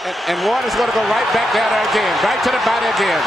And, and Ward is going to go right back down there again. Right to the body again.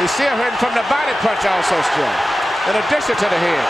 He's still hurting from the body punch also still. In addition to the head.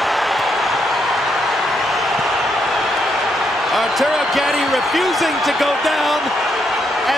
Arturo Gatti refusing to go down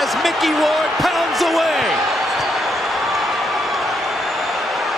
as Micky Ward pounds away.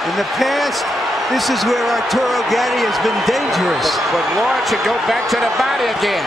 In the past, this is where Arturo Gatti has been dangerous. But, but Ward should go back to the body again.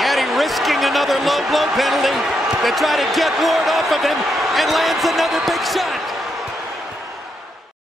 Gatti risking another low blow penalty to try to get Ward off of him and lands another big shot.